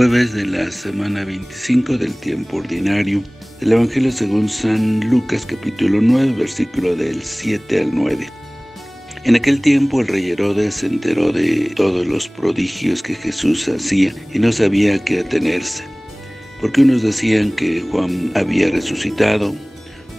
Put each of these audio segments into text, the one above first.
Jueves de la semana 25 del tiempo ordinario del Evangelio según San Lucas capítulo 9 versículo del 7 al 9. En aquel tiempo el rey Herodes se enteró de todos los prodigios que Jesús hacía y no sabía qué atenerse, porque unos decían que Juan había resucitado,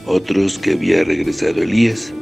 otros que había regresado Elías,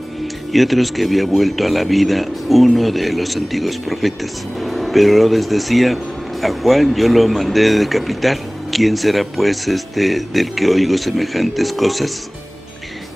y otros que había vuelto a la vida uno de los antiguos profetas. Pero Herodes decía, a Juan yo lo mandé decapitar, ¿quién será pues este del que oigo semejantes cosas?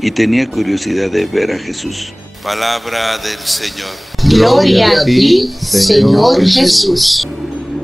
Y tenía curiosidad de ver a Jesús. Palabra del Señor. Gloria a ti, Señor Jesús.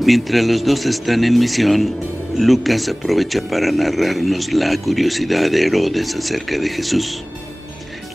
Mientras los dos están en misión, Lucas aprovecha para narrarnos la curiosidad de Herodes acerca de Jesús.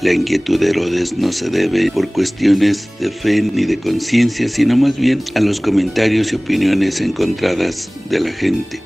La inquietud de Herodes no se debe por cuestiones de fe ni de conciencia, sino más bien a los comentarios y opiniones encontradas de la gente.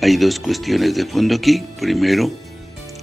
Hay dos cuestiones de fondo aquí. Primero,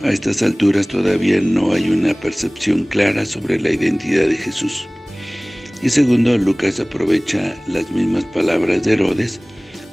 a estas alturas todavía no hay una percepción clara sobre la identidad de Jesús. Y segundo, Lucas aprovecha las mismas palabras de Herodes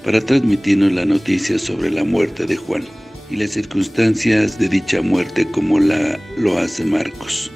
para transmitirnos la noticia sobre la muerte de Juan y las circunstancias de dicha muerte como la, lo hace Marcos.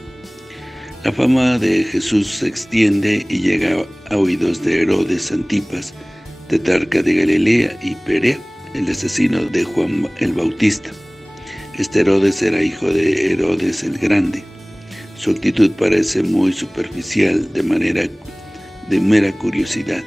La fama de Jesús se extiende y llega a oídos de Herodes Antipas, tetarca de Galilea y Perea, el asesino de Juan el Bautista. Este Herodes era hijo de Herodes el Grande. Su actitud parece muy superficial, de manera de mera curiosidad.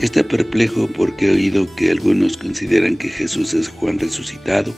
Está perplejo porque he oído que algunos consideran que Jesús es Juan resucitado,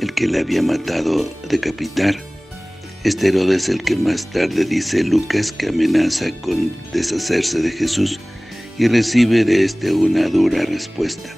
el que le había matado decapitar. Este Herodes es el que más tarde dice Lucas que amenaza con deshacerse de Jesús y recibe de este una dura respuesta.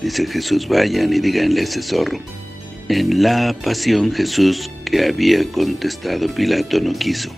Dice Jesús, vayan y díganle a ese zorro. En la pasión Jesús, que había contestado Pilato, no quiso.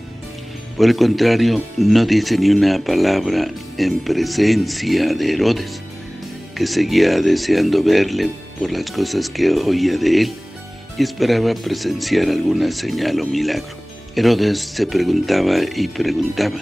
Por el contrario, no dice ni una palabra en presencia de Herodes, que seguía deseando verle por las cosas que oía de él y esperaba presenciar alguna señal o milagro. Herodes se preguntaba y preguntaba.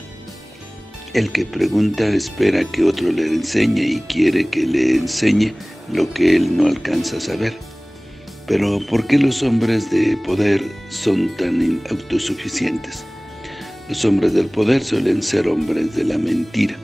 El que pregunta espera que otro le enseñe y quiere que le enseñe lo que él no alcanza a saber. Pero ¿por qué los hombres de poder son tan autosuficientes? Los hombres del poder suelen ser hombres de la mentira.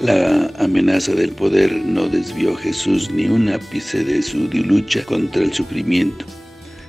La amenaza del poder no desvió a Jesús ni un ápice de su lucha contra el sufrimiento.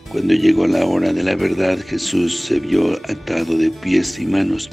Cuando llegó la hora de la verdad, Jesús se vio atado de pies y manos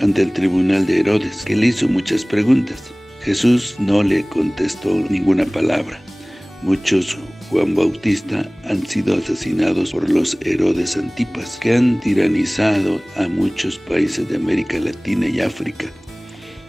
ante el tribunal de Herodes, que le hizo muchas preguntas. Jesús no le contestó ninguna palabra. Muchos Juan Bautista han sido asesinados por los Herodes Antipas, que han tiranizado a muchos países de América Latina y África.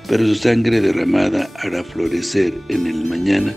Pero su sangre derramada hará florecer en el mañana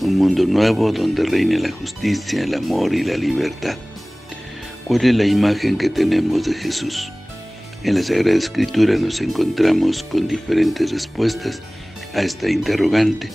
un mundo nuevo donde reine la justicia, el amor y la libertad. ¿Cuál es la imagen que tenemos de Jesús? En la Sagrada Escritura nos encontramos con diferentes respuestas a esta interrogante,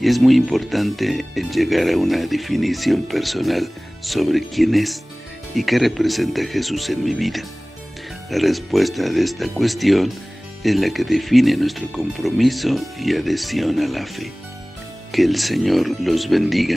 y es muy importante el llegar a una definición personal sobre quién es y qué representa Jesús en mi vida. La respuesta de esta cuestión es la que define nuestro compromiso y adhesión a la fe. Que el Señor los bendiga.